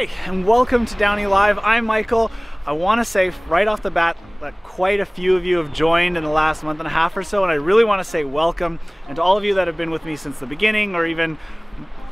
Hey, and welcome to Downie Live. I'm Michael. I want to say right off the bat that quite a few of you have joined in the last month and a half or so, and I really want to say welcome. And to all of you that have been with me since the beginning or even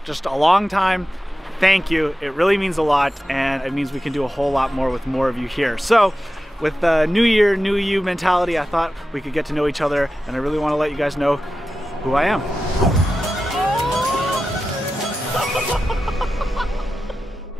just a long time, thank you. It really means a lot, and it means we can do a whole lot more with more of you here. So, with the new year, new you mentality, I thought we could get to know each other, and I really want to let you guys know who I am.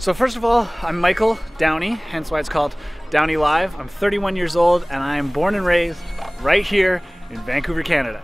So first of all, I'm Michael Downie, hence why it's called Downie Live. I'm 31 years old and I am born and raised right here in Vancouver, Canada.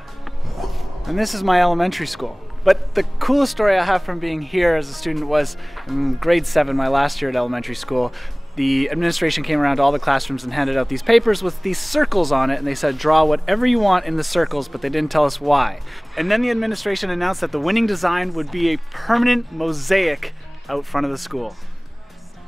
And this is my elementary school. But the coolest story I have from being here as a student was in grade seven, my last year at elementary school, the administration came around to all the classrooms and handed out these papers with these circles on it and they said draw whatever you want in the circles but they didn't tell us why. And then the administration announced that the winning design would be a permanent mosaic out front of the school.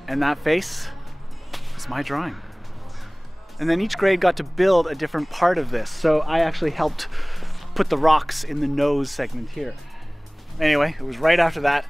And that face was my drawing. And then each grade got to build a different part of this. So I actually helped put the rocks in the nose segment here. Anyway, it was right after that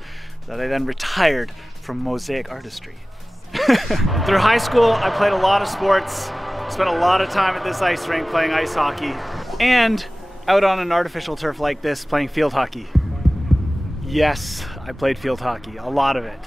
that I then retired from mosaic artistry. Through high school, I played a lot of sports, spent a lot of time at this ice rink playing ice hockey, and out on an artificial turf like this playing field hockey. Yes, I played field hockey, a lot of it.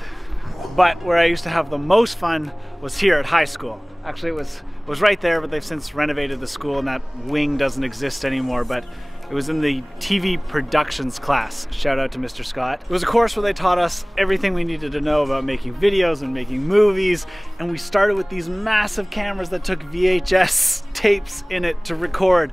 But where I used to have the most fun was here at high school. Actually, it was was right there, but they've since renovated the school and that wing doesn't exist anymore. But it was in the TV productions class. Shout out to Mr. Scott. It was a course where they taught us everything we needed to know about making videos and making movies. And we started with these massive cameras that took VHS tapes in it to record.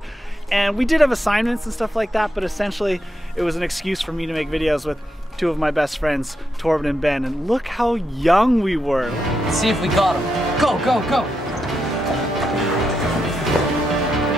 And we did have assignments and stuff like that, but essentially it was an excuse for me to make videos with two of my best friends, Torben and Ben. And look how young we were. Let's see if we got him. Go, go, go.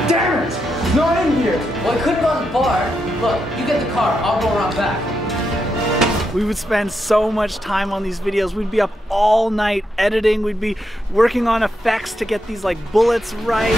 Damn it! Not in here! Well, I couldn't go to the bar. Look, you get the car. I'll go around back. We would spend so much time on these videos. We'd be up all night editing. We'd be working on effects to get these like bullets right.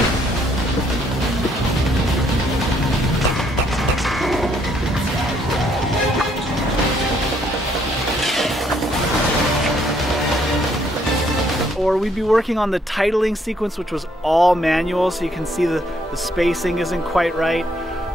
Or we'd be working on the titling sequence, which was all manual, so you can see the, the spacing isn't quite right.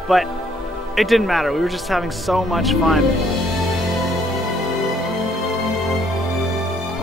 But it didn't matter. We were just having so much fun.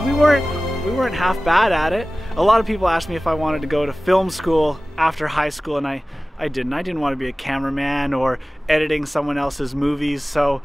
We weren't we weren't half bad at it. A lot of people asked me if I wanted to go to film school after high school and I I didn't. I didn't want to be a cameraman or editing someone else's movies, so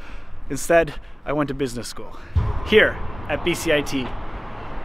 instead I went to business school here at BCIT.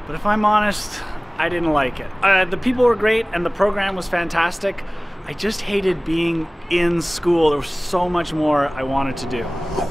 But if I'm honest, I didn't like it. Uh, the people were great and the program was fantastic. I just hated being in school. There was so much more I wanted to do.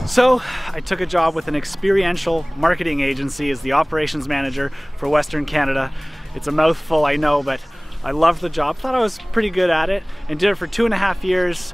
So I took a job with an experiential marketing agency as the operations manager for Western Canada. It's a mouthful, I know, but I loved the job. Thought I was pretty good at it and did it for two and a half years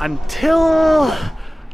until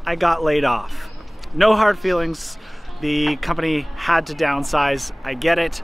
I got laid off. No hard feelings. The company had to downsize. I get it.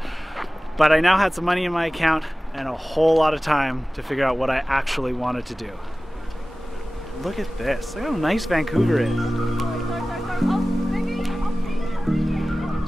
But I now had some money in my account and a whole lot of time to figure out what I actually wanted to do. Look at this. Look how nice Vancouver is.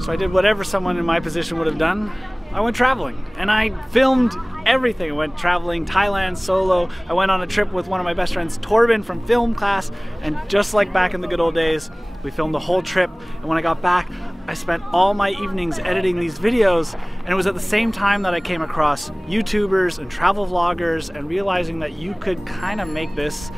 So I did whatever someone in my position would have done. I went traveling and I filmed everything. I went traveling Thailand solo. I went on a trip with one of my best friends, Torben from film class. And just like back in the good old days, we filmed the whole trip. And when I got back, I spent all my evenings editing these videos. And it was at the same time that I came across YouTubers and travel vloggers and realizing that you could kind of make this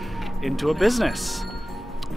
into a business.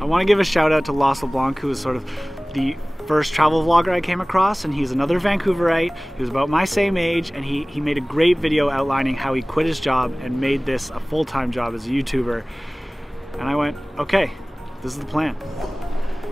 I want to give a shout out to Lost LeBlanc, who is sort of the first travel vlogger I came across and he's another Vancouverite. He was about my same age and he, he made a great video outlining how he quit his job and made this a full-time job as a YouTuber. And I went, okay, this is the plan.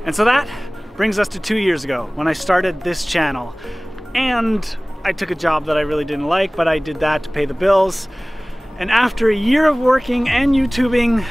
And so that brings us to two years ago when I started this channel. And I took a job that I really didn't like, but I did that to pay the bills. And after a year of working and YouTubing,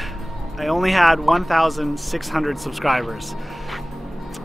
I only had 1,600 subscribers.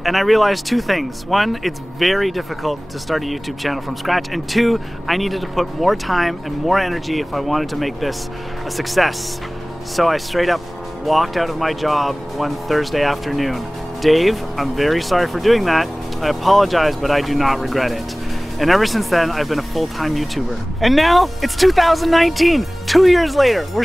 And I realized two things. One, it's very difficult to start a YouTube channel from scratch. And two, I needed to put more time and more energy if I wanted to make this a success. So I straight up walked out of my job one Thursday afternoon. Dave, I'm very sorry for doing that. I apologize, but I do not regret it. And ever since then, I've been a full-time YouTuber. And now it's 2019, two years later, we're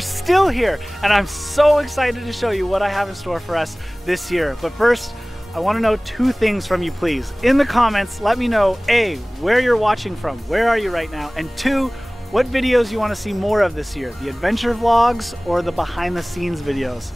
still here. And I'm so excited to show you what I have in store for us this year. But first, I want to know two things from you, please. In the comments, let me know A, where you're watching from, where are you right now? And two, what videos you want to see more of this year, the adventure vlogs or the behind the scenes videos.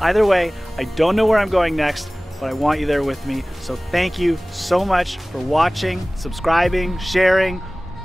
Either way, I don't know where I'm going next, but I want you there with me. So thank you so much for watching, subscribing, sharing,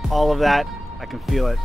all of that. I can feel it.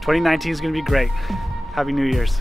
2019 is going to be great. Happy New Year's.